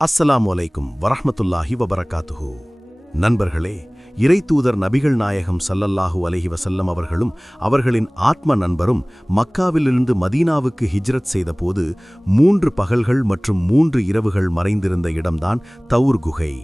அஸ்ஸலாமு வலைக்கும் வரஹமத்துல்லாஹி வபரகாத்துஹூ. நண்பர்களே இறைத்தூதர் நபிகள் நாயகம் சல்லல்லாஹு அலஹி வசல்லம் அவர்களும் அவர்களின் ஆத்ம நண்பரும் மக்காவிலிருந்து மதீனாவுக்கு ஹிஜ்ரத் செய்தபோது மூன்று பகல்கள் மற்றும் மூன்று இரவுகள் மறைந்திருந்த இடம்தான் தௌர் குகை.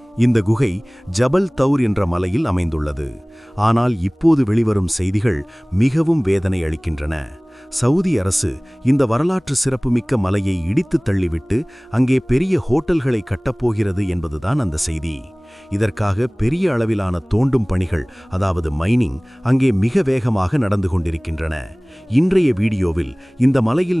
இந்த குகை ஜபல் தௌர் என்ற மலையில் அமைந்துள்ளது. ஆனால் இப்போது வெளிவரும் செய்திகள் மிகவும் வேதனை அளிக்கின்றன. சவுதி அரசு இந்த வரலாற்று சிறப்புமிக்க மலையை இடித்துத் தள்ளிவிட்டு அங்கே பெரிய ஹோட்டல்களை கட்டப்போகிறது என்பதுதான் அந்த செய்தி. இதற்காக பெரிய அளவிலான தோண்டும் பணிகள் அதாவது மைனிங் அங்கே மிக வேகமாக நடந்து கொண்டிருக்கின்றன. இன்றைய வீடியோவில் இந்த மலையில்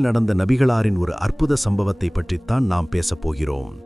நடந்த நபிகளாரின் ஒரு அற்புத சம்பவத்தை பற்றித்தான் நாம் பேசப் போகிறோம்.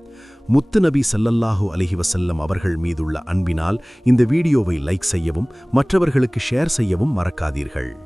முத்து நபி சல்லல்லாஹூ அலிஹி வசல்லம் அவர்கள் மீதுள்ள அன்பினால் இந்த வீடியோவை லைக் செய்யவும் மற்றவர்களுக்கு ஷேர் செய்யவும் மறக்காதீர்கள்.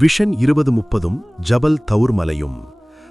விஷன் இருபது முப்பதும் ஜபல் தௌர் மலையும்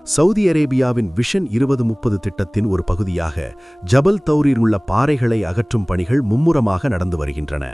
சவுதி அரேபியாவின் விஷன் இருபது முப்பது திட்டத்தின் ஒரு பகுதியாக ஜபல் தௌரில் உள்ள பாறைகளை அகற்றும் பணிகள் மும்முரமாக நடந்து வருகின்றன.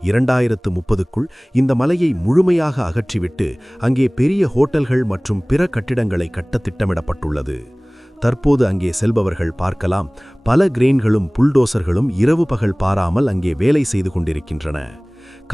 இரண்டாயிரத்து முப்பதுக்குள் இந்த மலையை முழுமையாக அகற்றிவிட்டு அங்கே பெரிய ஹோட்டல்கள் மற்றும் பிற கட்டிடங்களை கட்ட திட்டமிடப்பட்டுள்ளது. தற்போது அங்கே செல்பவர்கள் பார்க்கலாம் பல கிரெயின்களும் புல்டோசர்களும் இரவு பகல் பாராமல் அங்கே வேலை செய்து கொண்டிருக்கின்றன.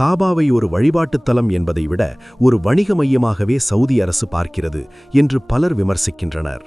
காபாவை ஒரு வழிபாட்டுத் தலம் என்பதை விட ஒரு வணிக மையமாகவே சவுதி அரசு பார்க்கிறது என்று பலர் விமர்சிக்கின்றனர்.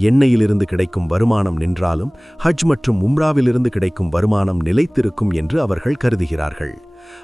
எண்ணெயிலிருந்து கிடைக்கும் வருமானம் நின்றாலும் ஹஜ் மற்றும் உம்ராவிலிருந்து கிடைக்கும் வருமானம் நிலைத்திருக்கும் என்று அவர்கள் கருதுகிறார்கள்.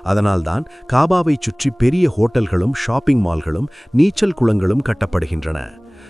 அதனால்தான் காபாவைச் சுற்றி பெரிய ஹோட்டல்களும் ஷாப்பிங் மால்களும் நீச்சல் குளங்களும் கட்டப்படுகின்றன.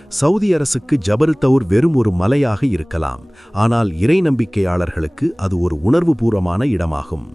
சவுதி அரசுக்கு ஜபல் தவுர் வெறும் ஒரு மலையாக இருக்கலாம் ஆனால் இறை நம்பிக்கையாளர்களுக்கு அது ஒரு உணர்வுபூர்வமான இடமாகும்.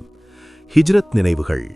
ஹிஜ்ரத் நினைவுகள்.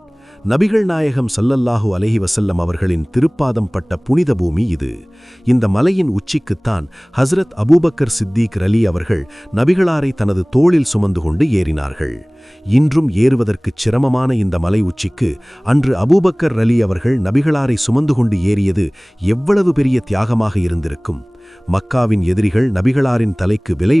நபிகள் நாயகம் சல்லல்லாஹு அலஹி வசல்லம் அவர்களின் திருப்பாதம் பட்ட புனித பூமி இது. இந்த மலையின் உச்சிக்குத்தான் ஹஸ்ரத் அபூபக்கர் சித்திக் ரலி அவர்கள் நபிகளாரை தனது தோளில் சுமந்து கொண்டு ஏறினார்கள். இன்றும் ஏறுவதற்குச் சிரமமான இந்த மலை உச்சிக்கு அன்று அபூபக்கர் ரலி அவர்கள் நபிகளாரை சுமந்து கொண்டு ஏறியது எவ்வளவு பெரிய தியாகமாக இருந்திருக்கும். மக்காவின் எதிரிகள் நபிகளாரின் தலைக்கு விலை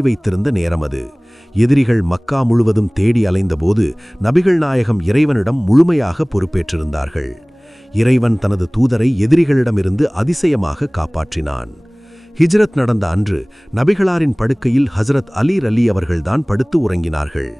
வைத்திருந்த நேரம் அது. எதிரிகள் மக்கா முழுவதும் தேடி அலைந்தபோது நபிகள் நாயகம் இறைவனிடம் முழுமையாக பொறுப்பேற்றிருந்தார்கள். இறைவன் தனது தூதரை எதிரிகளிடமிருந்து அதிசயமாக காப்பாற்றினான். ஹிஜ்ரத் நடந்த அன்று நபிகளாரின் படுக்கையில் ஹசரத் அலீர் அலி அவர்கள்தான் படுத்து உறங்கினார்கள்.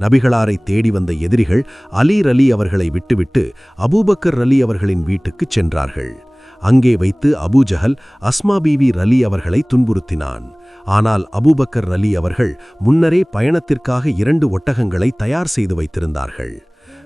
நபிகளாரை தேடி வந்த எதிரிகள் அலீர் அலி அவர்களை விட்டுவிட்டு அபூபக்கர் அலி அவர்களின் வீட்டுக்குச் சென்றார்கள். அங்கே வைத்து அபூஜஹல் அஸ்மா பீவி ரலி அவர்களை துன்புறுத்தினான். ஆனால் அபூபக்கர் ரலி அவர்கள் முன்னரே பயணத்திற்காக இரண்டு ஒட்டகங்களை தயார் செய்து வைத்திருந்தார்கள்.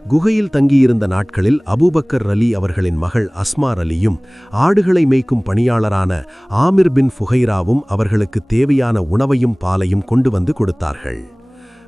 குகையில் தங்கியிருந்த நாட்களில் அபூபக்கர் ரலி அவர்களின் மகள் அஸ்மா ரலியும் ஆடுகளை மேய்க்கும் பணியாளரான ஆமிர் பின் ஃபுகைராவும் அவர்களுக்கு தேவையான உணவையும் பாலையும் கொண்டு வந்து கொடுத்தார்கள்.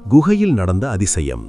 குகையில் நடந்த அதிசயம்.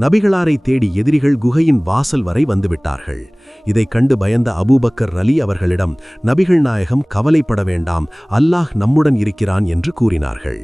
நபிகளாரை தேடி எதிரிகள் குகையின் வாசல் வரை வந்துவிட்டார்கள். இதைக் கண்டு பயந்த அபூபக்கர் ரலி அவர்களிடம் நபிகள் நாயகம் கவலைப்பட வேண்டாம். அல்லாஹ் நம்முடன் இருக்கிறான் என்று கூறினார்கள்.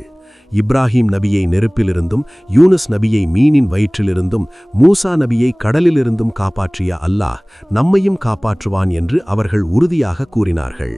இப்ராஹிம் நபியை நெருப்பிலிருந்தும் யூனஸ் நபியை மீனின் வயிற்றிலிருந்தும் மூசா நபியை கடலிலிருந்தும் காப்பாற்றிய அல்லாஹ் நம்மையும் காப்பாற்றுவான் என்று அவர்கள் உறுதியாக கூறினார்கள்.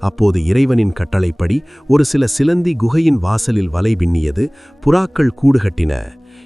அப்போது இறைவனின் கட்டளைப்படி ஒரு சில சிலந்தி குகையின் வாசலில் வலை பின்னியது புறாக்கள் கூடுகட்டின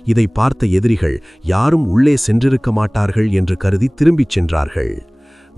இதை பார்த்த எதிரிகள் யாரும் உள்ளே சென்றிருக்க மாட்டார்கள் என்று கருதி திரும்பிச் சென்றார்கள்.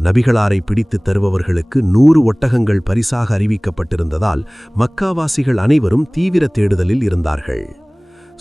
நபிகளாரை பிடித்துத் தருபவர்களுக்கு நூறு ஒட்டகங்கள் பரிசாக அறிவிக்கப்பட்டிருந்ததால் மக்காவாசிகள் அனைவரும் தீவிர தேடுதலில் இருந்தார்கள்.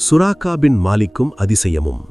சுராக்கா பின் மாலிக்கும் அதிசயமும்.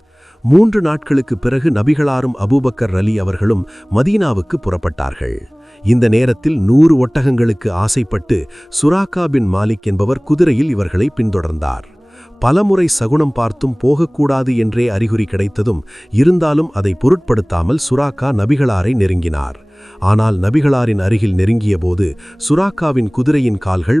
மூன்று நாட்களுக்கு பிறகு நபிகளாரும் அபூபக்கர் அலி அவர்களும் மதீனாவுக்கு புறப்பட்டார்கள். இந்த நேரத்தில் நூறு ஒட்டகங்களுக்கு ஆசைப்பட்டு சுராக்கா பின் மாலிக் என்பவர் குதிரையில் இவர்களை பின்தொடர்ந்தார். பலமுறை சகுனம் பார்த்தும் போகக்கூடாது என்றே அறிகுறி கிடைத்ததும் இருந்தாலும் அதை பொருட்படுத்தாமல் சுராக்கா நபிகளாரை நெருங்கினார். ஆனால் நபிகளாரின் அருகில் நெருங்கியபோது சுராக்காவின் குதிரையின் கால்கள்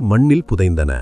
மண்ணில் புதைந்தன.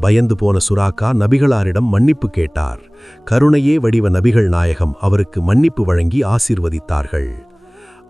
பயந்து போன சுராக்கா நபிகளாரிடம் மன்னிப்பு கேட்டார். கருணையே வடிவ நபிகள் நாயகம் அவருக்கு மன்னிப்பு வழங்கி ஆசீர்வதித்தார்கள்.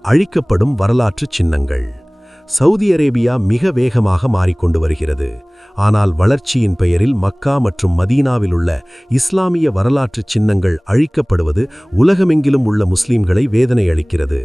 அழிக்கப்படும் வரலாற்றுச் சின்னங்கள். சவுதி அரேபியா மிக வேகமாக மாறிக்கொண்டு வருகிறது. ஆனால் வளர்ச்சியின் பெயரில் மக்கா மற்றும் மதீனாவில் உள்ள இஸ்லாமிய வரலாற்றுச் சின்னங்கள் அழிக்கப்படுவது உலகமெங்கிலும் உள்ள முஸ்லிம்களை வேதனை அளிக்கிறது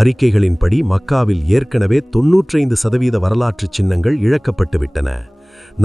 அறிக்கைகளின்படி மக்காவில் ஏற்கனவே தொன்னூற்றைந்து சதவீத வரலாற்றுச் சின்னங்கள் இழக்கப்பட்டுவிட்டன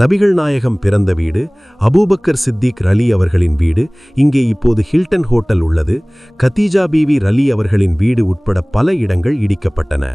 நபிகள் நாயகம் பிறந்த வீடு அபூபக்கர் சித்திக் ரலி அவர்களின் வீடு இங்கே இப்போது ஹில்டன் ஹோட்டல் உள்ளது கத்தீஜா பீவி ரலி அவர்களின் வீடு உட்பட பல இடங்கள் இடிக்கப்பட்டன.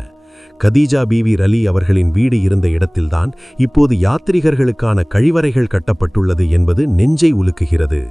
கதீஜா பீவி ரலி அவர்களின் வீடு இருந்த இடத்தில்தான் இப்போது யாத்திரிகர்களுக்கான கழிவறைகள் கட்டப்பட்டுள்ளது என்பது நெஞ்சை உலுக்குகிறது.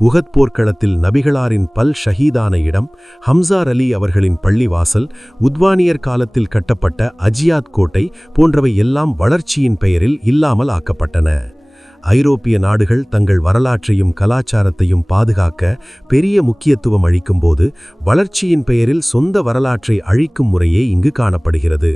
உகத் போர்க்களத்தில் நபிகளாரின் பல் ஷஹீதான இடம் ஹம்சார் அலி அவர்களின் பள்ளிவாசல் உத்வானியர் காலத்தில் கட்டப்பட்ட அஜியாத் கோட்டை போன்றவை எல்லாம் வளர்ச்சியின் பெயரில் இல்லாமல் ஆக்கப்பட்டன. ஐரோப்பிய நாடுகள் தங்கள் வரலாற்றையும் கலாச்சாரத்தையும் பாதுகாக்க பெரிய முக்கியத்துவம் அளிக்கும்போது வளர்ச்சியின் பெயரில் சொந்த வரலாற்றை அழிக்கும் முறையே இங்கு காணப்படுகிறது.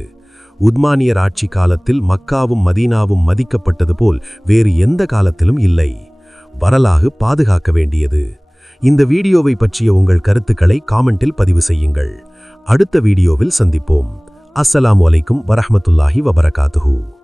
உத்மானியர் ஆட்சி காலத்தில் மக்காவும் மதீனாவும் மதிக்கப்பட்டது போல் வேறு எந்த காலத்திலும் இல்லை. வரலாறு பாதுகாக்க வேண்டியது. இந்த வீடியோவை பற்றிய உங்கள் கருத்துக்களை காமெண்டில் பதிவு செய்யுங்கள். அடுத்த வீடியோவில் சந்திப்போம். அஸ்ஸலாம் அலைக்கும் வரஹ்மத்துல்லாஹி வபரகாத்துஹு.